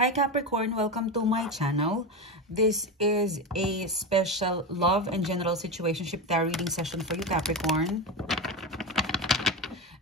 Hi Capricorn, welcome to my channel. This is a special love and general situationship tarot reading session for you Capricorn.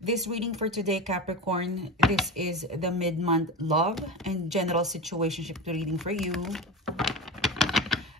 This reading for today Capricorn, this is the mid-month love and general situationship reading for you.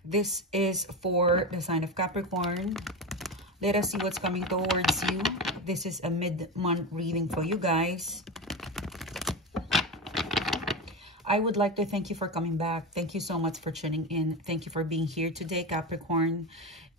This is for the sign of Capricorn. Let us see what's coming towards you. This is a mid-month reading for you guys. I would like to thank you for coming back. Thank you so much for tuning in. Thank you for being here today, Capricorn.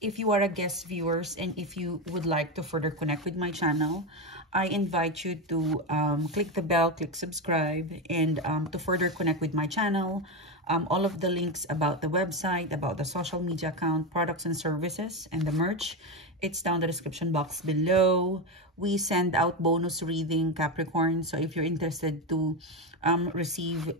If you are a guest viewers and if you would like to further connect with my channel, I invite you to um, click the bell, click subscribe, and um, to further connect with my channel. Um, all of the links about the website, about the social media account, products and services, and the merch, it's down the description box below. We send out bonus reading, Capricorn. So if you're interested to um, receive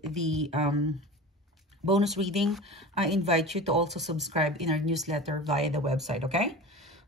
the um, bonus reading, I invite you to also subscribe in our newsletter via the website, okay?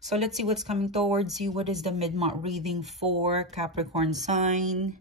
So let's see what's coming towards you. What is the mid-month reading for Capricorn sign?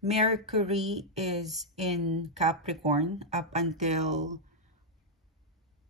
Mercury is in Capricorn up until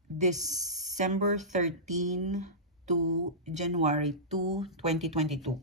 December 13 to January 2, 2022.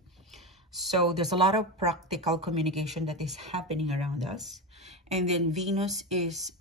So there's a lot of practical communication that is happening around us. And then Venus is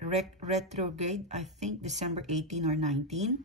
retrograde, I think December 18 or 19.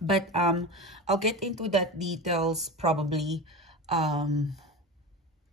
But um, I'll get into that details probably um,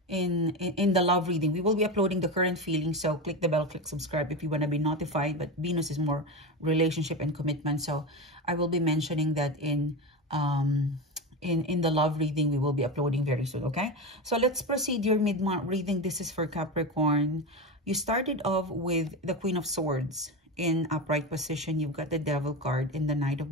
in, in, the love reading. We will be uploading the current feeling. So click the bell, click subscribe if you want to be notified. But Venus is more relationship and commitment. So I will be mentioning that in um, in, in the love reading we will be uploading very soon, okay? So let's proceed your mid-month reading. This is for Capricorn. You started off with the Queen of Swords in upright position. You've got the Devil card in the Knight of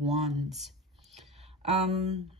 Wands. Um,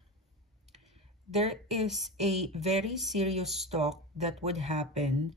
there is a very serious talk that would happen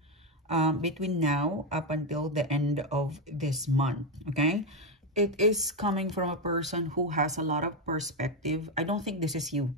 um, between now up until the end of this month, okay? It is coming from a person who has a lot of perspective. I don't think this is you.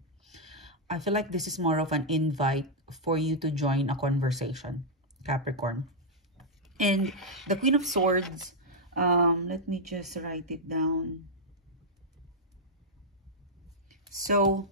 I feel like this is more of an invite for you to join a conversation, Capricorn. And the Queen of Swords, um, let me just write it down. So,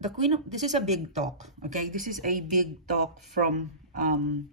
the Queen of, this is a big talk, okay? This is a big talk from, um,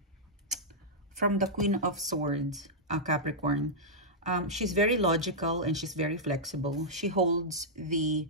from the Queen of Swords, uh, Capricorn. Um, she's very logical and she's very flexible. She holds the,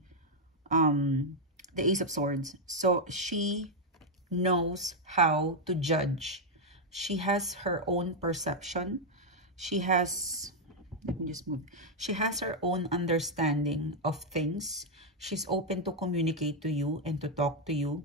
um, the Ace of Swords. So she knows how to judge. She has her own perception. She has, let me just move. She has her own understanding of things. She's open to communicate to you and to talk to you.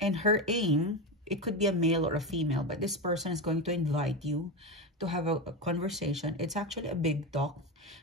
And her aim, it could be a male or a female, but this person is going to invite you to have a, a conversation. It's actually a big talk.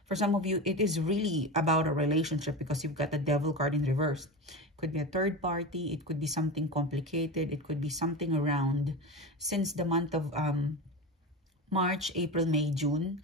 For some of you, it is really about a relationship because you've got the devil card in reverse It could be a third party it could be something complicated it could be something around since the month of um, march april may june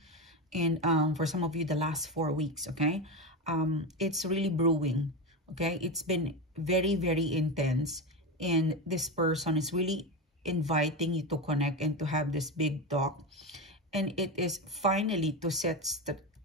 and um, for some of you the last four weeks okay um, it's really brewing okay it's been very very intense and this person is really inviting you to connect and to have this big talk and it is finally to set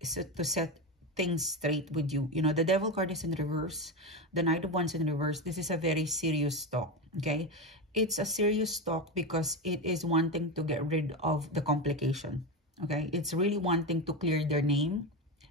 to set things straight with you. You know, the devil card is in reverse. The knight of wands in reverse. This is a very serious talk, okay? It's a serious talk because it is wanting to get rid of the complication, okay? It's really wanting to clear their name,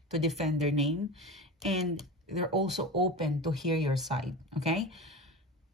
to defend their name, and they're also open to hear your side, okay?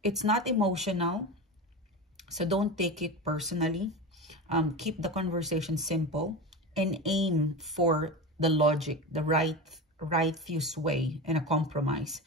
It's not emotional, so don't take it personally. Um, keep the conversation simple and aim for the logic, the right, right fuse way and a compromise.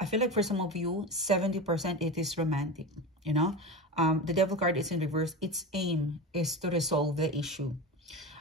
I feel like for some of you, 70% it is romantic, you know. Um, the devil card is in reverse. Its aim is to resolve the issue.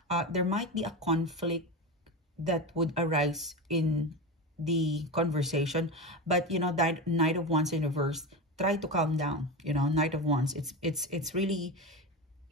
Uh, there might be a conflict that would arise in the conversation, but you know, that Knight of Wands in reverse, try to calm down, you know, Knight of Wands. It's, it's, it's really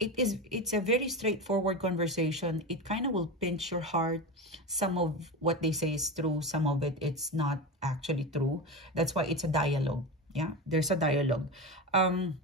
it is it's a very straightforward conversation. It kind of will pinch your heart. Some of what they say is true some of it it's not actually true. That's why it's a dialogue. Yeah there's a dialogue. Um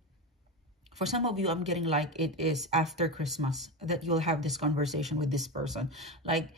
for some of you, I'm getting like it is after Christmas that you'll have this conversation with this person. Like,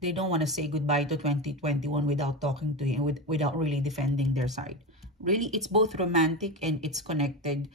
they don't want to say goodbye to 2021 without talking to you and with, without really defending their side. Really, it's both romantic and it's connected.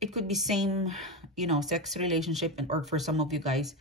It could be same, you know, sex relationship and or for some of you guys,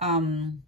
um,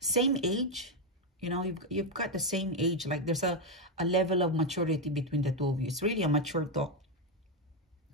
same age, you know, you've, you've got the same age. Like there's a, a level of maturity between the two of you. It's really a mature talk.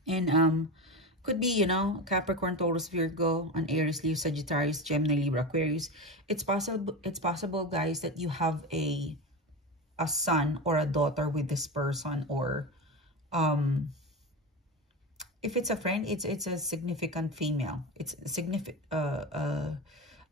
And um, could be, you know, Capricorn, Taurus, Virgo, an Aries, Leo, Sagittarius, Gemini, Libra, Aquarius. It's possible, it's possible, guys, that you have a a son or a daughter with this person or um if it's a friend it's it's a significant female it's significant uh, uh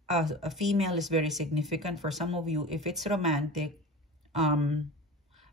a, a female is very significant for some of you if it's romantic um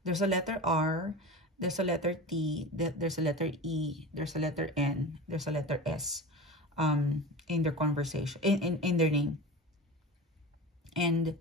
there's a letter r there's a letter T, there's a letter E, there's a letter N, there's a letter S um, in their conversation, in, in, in their name. And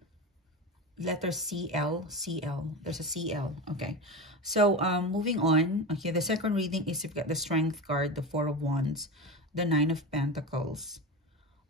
letter CL, CL, there's a CL, okay. So um, moving on, okay, the second reading is you've got the Strength card, the Four of Wands, the Nine of Pentacles.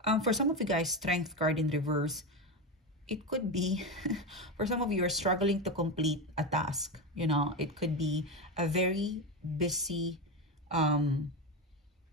Um, for some of you guys, Strength card in reverse, it could be for some of you are struggling to complete a task you know it could be a very busy um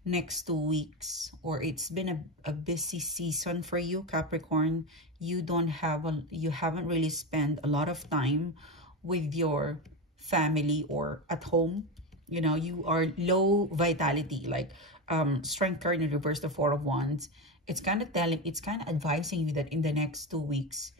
next two weeks or it's been a, a busy season for you capricorn. You don't have a you haven't really spent a lot of time with your family or at home. You know you are low vitality like um strength card in reverse the four of wands. It's kind of telling, it's kind of advising you that in the next two weeks,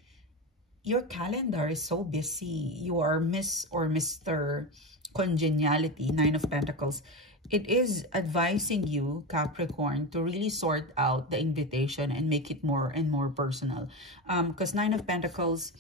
your calendar is so busy. You are Miss or Mr. Congeniality, Nine of Pentacles. It is advising you, Capricorn, to really sort out the invitation and make it more and more personal. Because um, Nine of Pentacles,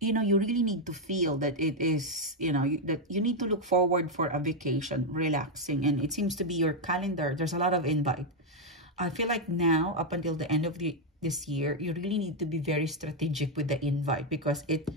you know, you really need to feel that it is, you know, you, that you need to look forward for a vacation, relaxing. And it seems to be your calendar. There's a lot of invite. I feel like now, up until the end of the this year, you really need to be very strategic with the invite because it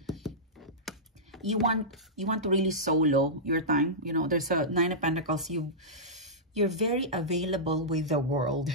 you want you want to really solo your time. You know, there's a nine of pentacles. You you're very available with the world.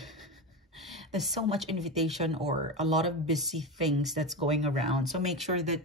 there's so much invitation or a lot of busy things that's going around. So make sure that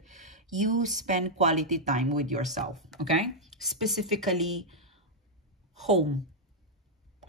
you spend quality time with yourself. Okay, specifically home.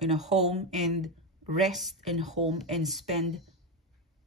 You know, home and rest and home and spend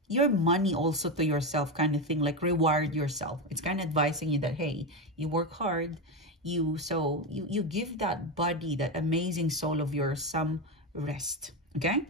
your money also to yourself kind of thing like reward yourself. It's kind of advising you that hey you work hard you so you you give that body that amazing soul of yours some rest okay?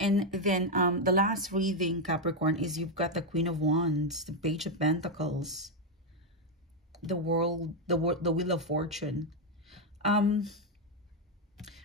And then um the last reading capricorn is you've got the queen of wands the page of pentacles the world the the wheel of fortune. Um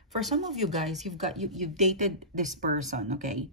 for some of you guys, you've got you you dated this person, okay?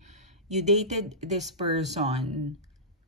You dated this person.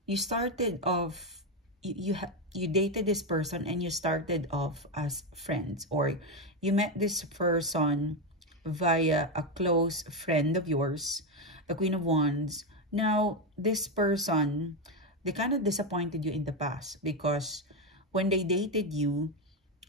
You started off you you, you dated this person and you started off as friends or you met this person via a close friend of yours, the Queen of Wands. Now, this person, they kind of disappointed you in the past because when they dated you,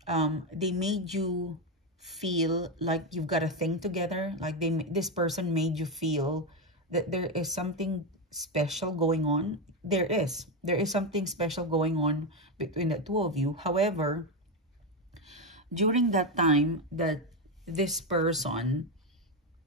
um, they made you feel like you've got a thing together like they this person made you feel that there is something special going on. There is. There is something special going on between the two of you. However during that time that this person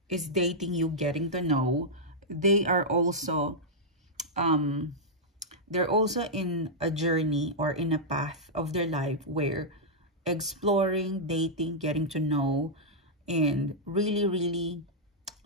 is dating you getting to know they are also um they're also in a journey or in a path of their life where exploring, dating, getting to know, and really, really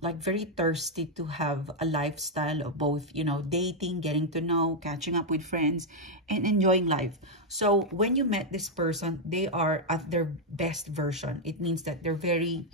like very thirsty to have a lifestyle of both, you know, dating, getting to know, catching up with friends, and enjoying life. So when you met this person, they are at their best version. It means that they're very,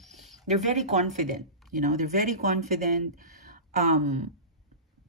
they're very confident, you know, they're very confident. Um,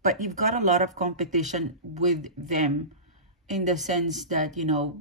but you've got a lot of competition with them in the sense that, you know,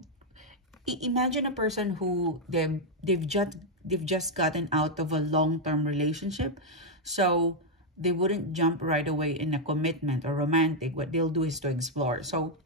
imagine a person who they they've just they've just gotten out of a long-term relationship so they wouldn't jump right away in a commitment or romantic what they'll do is to explore so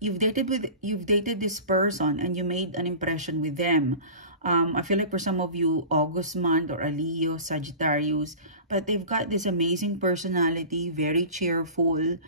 you've dated with you've dated this person and you made an impression with them Um, I feel like for some of you, August month or a Leo, Sagittarius, but they've got this amazing personality, very cheerful.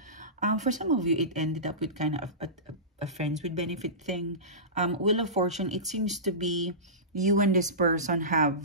Um, for some of you, it ended up with kind of a, a, a friends with benefit thing. Um, Wheel of Fortune, it seems to be you and this person have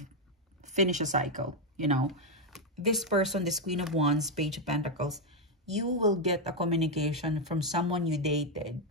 finished a cycle, you know. This person, this Queen of Wands, Page of Pentacles, you will get a communication from someone you dated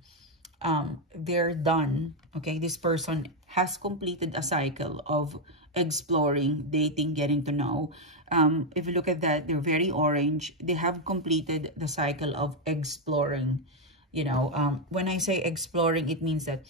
um, they're done, okay, this person has completed a cycle of exploring, dating, getting to know. Um, if you look at that, they're very orange. They have completed the cycle of exploring. You know, um, when I say exploring, it means that,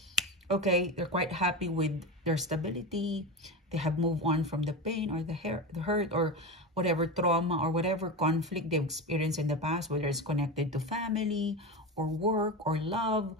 okay, they're quite happy with their stability. They have moved on from the pain or the, the hurt or whatever trauma or whatever conflict they've experienced in the past, whether it's connected to family or work or love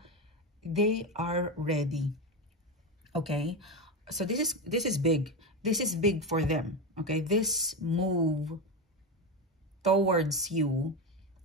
they are ready okay? So this is this is big. This is big for them okay? This move towards you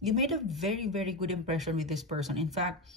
you made a very very good impression with this person. In fact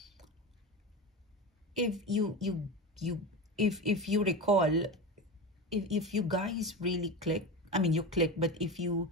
if you you you if if you recall if, if you guys really click i mean you click but if you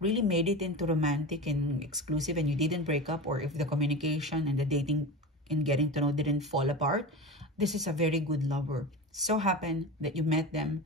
really made it into romantic and exclusive and you didn't break up or if the communication and the dating in getting to know didn't fall apart, this is a very good lover. So happen that you met them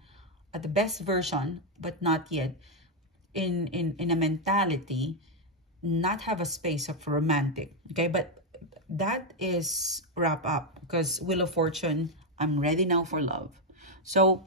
at the best version, but not yet in, in, in a mentality, not have a space of romantic. Okay, but that is wrap up because Wheel of Fortune, I'm ready now for love. So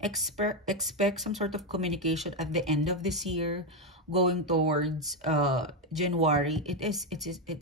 expect expect some sort of communication at the end of this year going towards uh January. It is it is it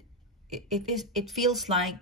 it, it is it feels like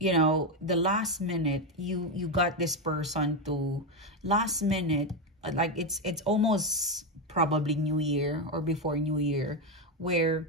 you know the last minute you you got this person to last minute like it's it's almost probably new year or before new year where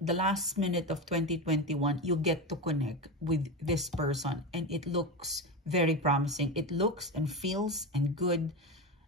the last minute of 2021 you get to connect with this person and it looks very promising it looks and feels and good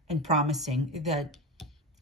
and promising that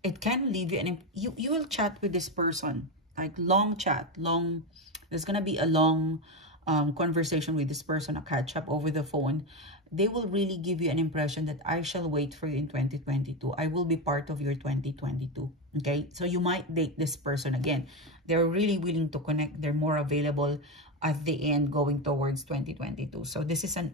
it can leave you and you you will chat with this person like long chat long there's to be a long um, conversation with this person, a catch up over the phone. They will really give you an impression that I shall wait for you in 2022. I will be part of your 2022. Okay, so you might date this person again. They're really willing to connect. They're more available at the end going towards 2022. So this is an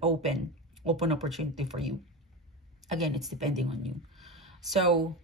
open, open opportunity for you. Again, it's depending on you. So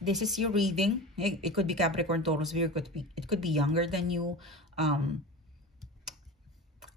this is your reading. It, could be Capricorn, Taurus, Virgo. It could be, it could be younger than you. Um,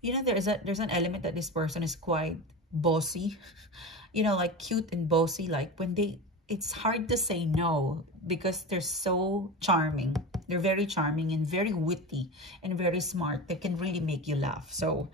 you know, there's a there's an element that this person is quite bossy. you know, like cute and bossy. Like when they, it's hard to say no because they're so charming. They're very charming and very witty and very smart. They can really make you laugh. So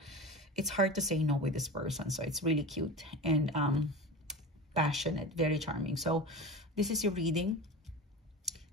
it's hard to say no with this person. So it's really cute and um, passionate, very charming. So this is your reading.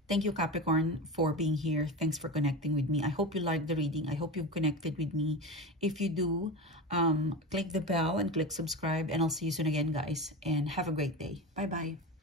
Thank you, Capricorn, for being here. Thanks for connecting with me. I hope you liked the reading. I hope you've connected with me. If you do, um, click the bell and click subscribe. And I'll see you soon again, guys. And have a great day. Bye-bye.